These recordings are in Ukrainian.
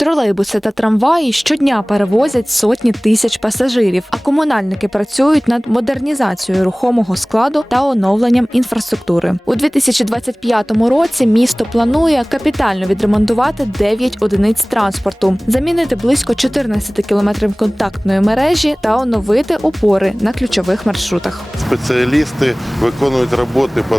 Тролейбуси та трамваї щодня перевозять сотні тисяч пасажирів, а комунальники працюють над модернізацією рухомого складу та оновленням інфраструктури. У 2025 році місто планує капітально відремонтувати 9 одиниць транспорту, замінити близько 14 кілометрів контактної мережі та оновити опори на ключових маршрутах. Спеціалісти виконують роботи по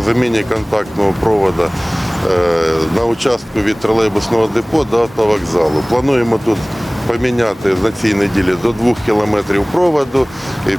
заміні контактного проводу на участку від тролейбусного депо до автовокзалу. Плануємо тут поміняти на цій неділі до 2 кілометрів проводу,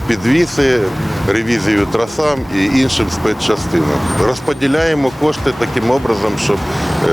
підвіси, ревізію трасам і іншим спецчастинам. Розподіляємо кошти таким образом, щоб е,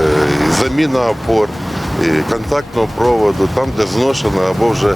заміна опор. Контактного проводу, там, де зношено або вже е,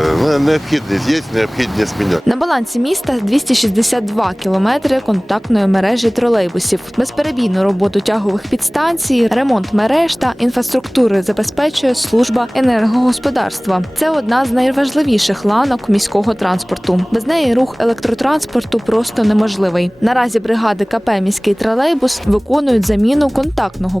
ну, необхідність є, необхідність міняти. На балансі міста 262 кілометри контактної мережі тролейбусів. Безперебійну роботу тягових підстанцій, ремонт мереж та інфраструктури забезпечує служба енергогосподарства. Це одна з найважливіших ланок міського транспорту. Без неї рух електротранспорту просто неможливий. Наразі бригади КП міський тролейбус виконують заміну контактного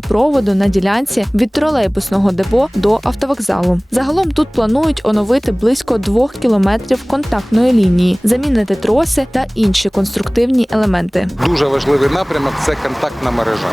проводу на ділянці від тролейбусного депо до автовокзалу. Загалом тут планують оновити близько двох кілометрів контактної лінії, замінити троси та інші конструктивні елементи. Дуже важливий напрямок це контактна мережа.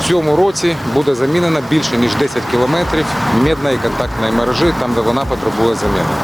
В цьому році буде замінено більше ніж 10 кілометрів мідної контактної мережі, там де вона потребує заміни.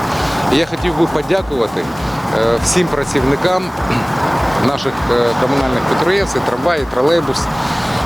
І я хотів би подякувати е, всім працівникам наших е, комунальних підприємств, і трамвай, і тролейбус,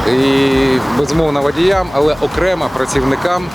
і безумовно водіям, але окремо працівникам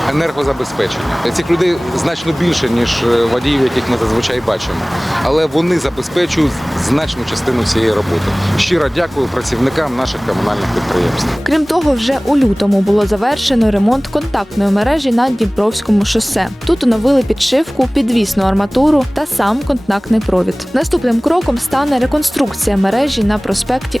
енергозабезпечення. Цих людей значно більше, ніж е, водіїв, яких ми зазвичай бачимо. Але вони забезпечують значну частину цієї роботи. Щиро дякую працівникам наших комунальних підприємств. Крім того, вже у лютому було завершено ремонт контактної мережі на Дніпровському шосе. Тут оновили підшивку, підвісну арматуру та сам контактний провід. Наступним кроком стане реконструкція мережі на проспекті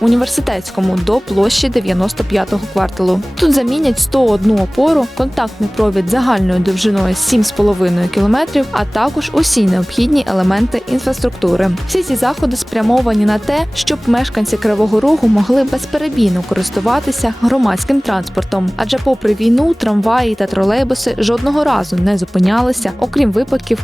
Університетському до площі 95-го кварталу. Тут замінять 101 опору, контактний провід загальною довжиною 7,5 км, а також усі необхідні елементи інфраструктури. Всі ці заходи спрямовані на те, щоб мешканці Кривого Рогу могли безперебійно користуватися громадським транспортом. Адже, попри війну, трамваї та тролейбуси жодного разу не зупинялися, окрім випадків,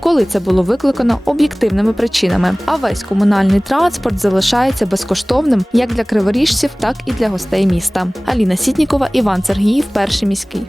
коли це було викликано об'єктивними причинами. А весь комунальний транспорт залишається безкоштовним як для криворіжців, так і для гостей міста. Аліна Сітнікова, Іван Сергіїв, перший міський.